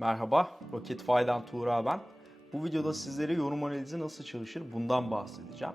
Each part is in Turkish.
Merhaba, Rocketfy'dan Tuğra ben. Bu videoda sizlere yorum analizi nasıl çalışır bundan bahsedeceğim.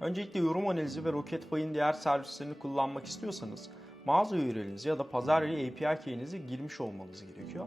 Öncelikle yorum analizi ve Rocketfy'in diğer servislerini kullanmak istiyorsanız mağaza URL'inizi ya da pazar yeri API key'inizi girmiş olmanız gerekiyor.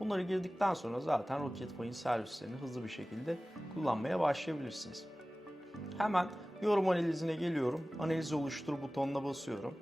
Bunları girdikten sonra zaten Rocketfy'in servislerini hızlı bir şekilde kullanmaya başlayabilirsiniz. Hemen yorum analizine geliyorum. Analizi oluştur butonuna basıyorum.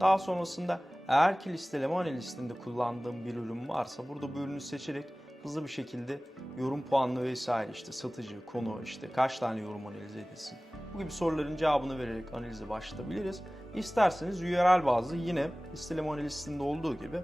Daha sonrasında eğer ki listeleme analistinde kullandığım bir ürün varsa burada bu ürünü seçerek hızlı bir şekilde yorum puanlı vesaire işte satıcı, konu işte kaç tane yorum analiz edilsin. Bu gibi soruların cevabını vererek analize başlatabiliriz. İsterseniz URL bazlı yine listeleme analistinde olduğu gibi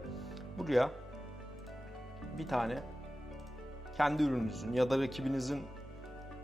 buraya bir tane kendi ürününüzün ya da rakibinizin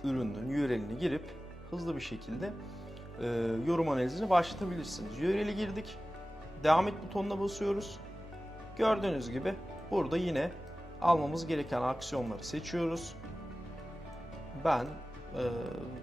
ürünün URL'ini girip hızlı bir şekilde e, yorum analizini başlatabilirsiniz. URL'e girdik. Devam et butonuna basıyoruz. Gördüğünüz gibi burada yine almamız gereken aksiyonları seçiyoruz. Ben e,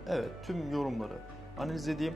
evet tüm yorumları analiz edeyim.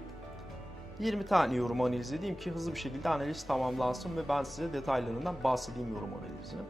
20 tane yorum analiz edeyim ki hızlı bir şekilde analiz tamamlansın ve ben size detaylarından bahsedeyim yorum analizini.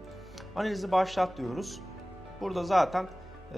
Analizi başlat diyoruz. Burada zaten e,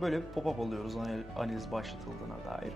böyle bir pop-up alıyoruz analiz başlatıldığına dair.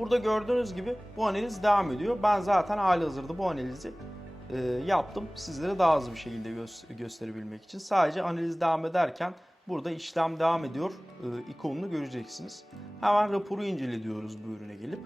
Burada gördüğünüz gibi bu analiz devam ediyor. Ben zaten hali hazırda bu analizi e, yaptım. Sizlere daha hızlı bir şekilde gö- gösterebilmek için. Sadece analiz devam ederken burada işlem devam ediyor e, ikonunu göreceksiniz. Hemen raporu incele diyoruz bu ürüne gelip.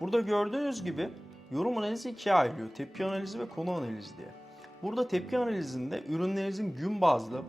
Burada gördüğünüz gibi yorum analizi ikiye ayrılıyor. Tepki analizi ve konu analizi diye. Burada tepki analizinde ürünlerinizin gün bazlı,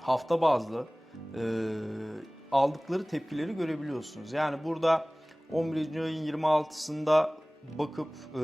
hafta bazlı e, aldıkları tepkileri görebiliyorsunuz. Yani burada 11. ayın 26'sında bakıp e,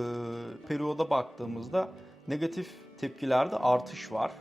periyoda baktığımızda negatif tepkilerde artış var.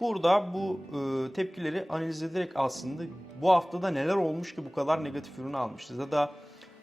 Burada bu e, tepkileri analiz ederek aslında bu haftada neler olmuş ki bu kadar negatif ürün almışız ya da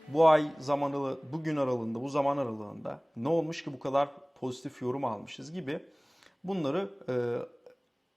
bu ay zaman aralığı, bugün aralığında, bu zaman aralığında ne olmuş ki bu kadar pozitif yorum almışız gibi bunları e,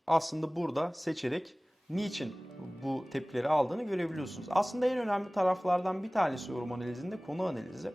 aslında burada seçerek niçin bu tepkileri aldığını görebiliyorsunuz. Aslında en önemli taraflardan bir tanesi yorum analizinde konu analizi.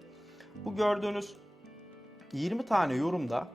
Bu gördüğünüz 20 tane yorumda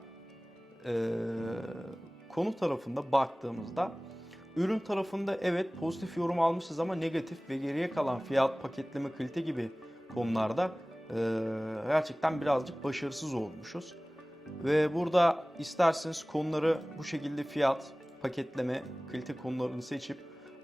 e, konu tarafında baktığımızda ürün tarafında evet pozitif yorum almışız ama negatif ve geriye kalan fiyat, paketleme, kalite gibi konularda e, gerçekten birazcık başarısız olmuşuz. Ve burada isterseniz konuları bu şekilde fiyat, paketleme, kalite konularını seçip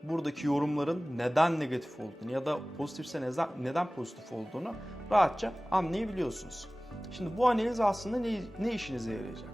buradaki yorumların neden negatif olduğunu ya da pozitifse neden, pozitif olduğunu rahatça anlayabiliyorsunuz. Şimdi bu analiz aslında ne, ne işinize yarayacak?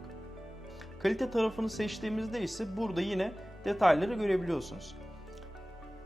Kalite tarafını seçtiğimizde ise burada yine detayları görebiliyorsunuz.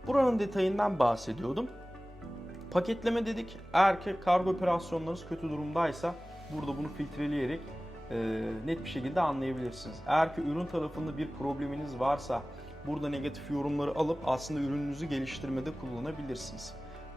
Buranın detayından bahsediyordum. Paketleme dedik. Eğer ki kargo operasyonlarınız kötü durumdaysa burada bunu filtreleyerek net bir şekilde anlayabilirsiniz. Eğer ki ürün tarafında bir probleminiz varsa burada negatif yorumları alıp aslında ürününüzü geliştirmede kullanabilirsiniz.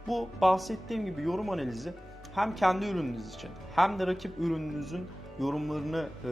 Bu bahsettiğim gibi yorum analizi hem kendi ürününüz için hem de rakip ürününüzün yorumlarını e,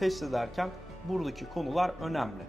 test ederken buradaki konular önemli.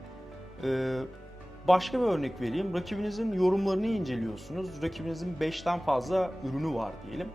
E, başka bir örnek vereyim. Rakibinizin yorumlarını inceliyorsunuz. Rakibinizin 5'ten fazla ürünü var diyelim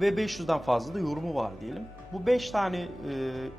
ve 500'den fazla da yorumu var diyelim. Bu 5 tane e,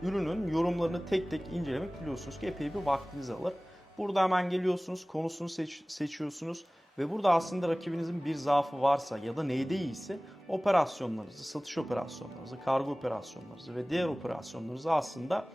ürünün yorumlarını tek tek incelemek biliyorsunuz ki epey bir vaktinizi alır. Burada hemen geliyorsunuz, konusunu seç, seçiyorsunuz ve burada aslında rakibinizin bir zaafı varsa ya da neyde iyiyse operasyonlarınızı, satış operasyonlarınızı, kargo operasyonlarınızı ve diğer operasyonlarınızı aslında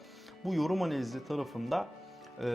bu yorum analizi tarafında e,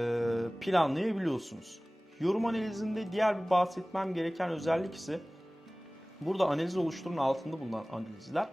planlayabiliyorsunuz. Yorum analizinde diğer bir bahsetmem gereken özellik ise Burada analiz oluşturun altında bulunan analizler.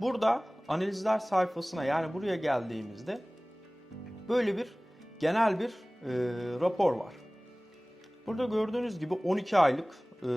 Burada analizler sayfasına yani buraya geldiğimizde böyle bir genel bir e, rapor var. Burada gördüğünüz gibi 12 aylık e,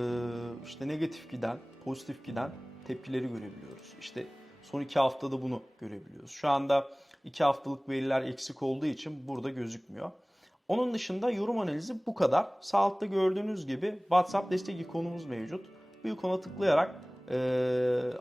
işte negatif giden, pozitif giden tepkileri görebiliyoruz. İşte son 2 haftada bunu görebiliyoruz. Şu anda 2 haftalık veriler eksik olduğu için burada gözükmüyor. Onun dışında yorum analizi bu kadar. Sağ altta gördüğünüz gibi WhatsApp destek ikonumuz mevcut. Bu ikona tıklayarak e,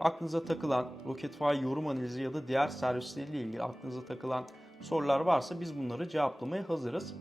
aklınıza takılan Rocketfy yorum analizi ya da diğer servisleriyle ilgili aklınıza takılan sorular varsa biz bunları cevaplamaya hazırız.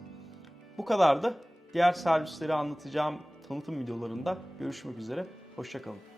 Bu kadardı. Diğer servisleri anlatacağım tanıtım videolarında görüşmek üzere. Hoşçakalın.